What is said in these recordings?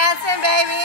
dancing, baby.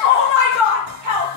Oh my god, help!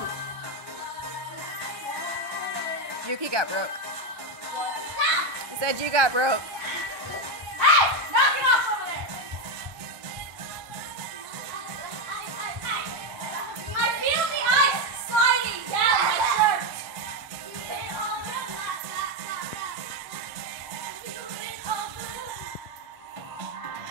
Yuki got broke. What? He said you got broke.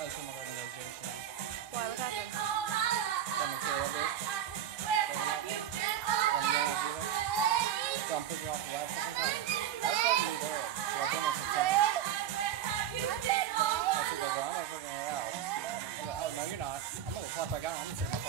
Ay, sumakay na yung James na. Off the last the right. That's probably there. So I don't know if it's something. I should go down. I should out. Oh, no, you're not. I'm going to pop back out. I'm going to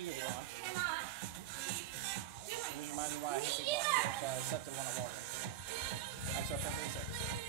she was wrong. This reminds me why I hate big balls. So I accepted one of water. I saw 56.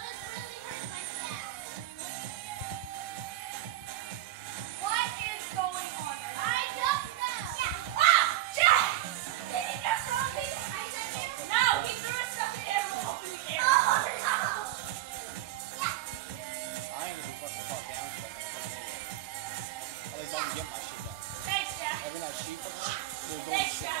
go get my shit back. Thanks, Jack. Every night she fucking Thanks, go and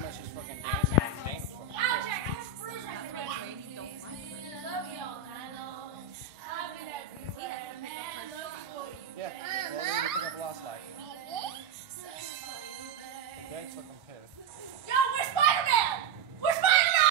much is fucking damn?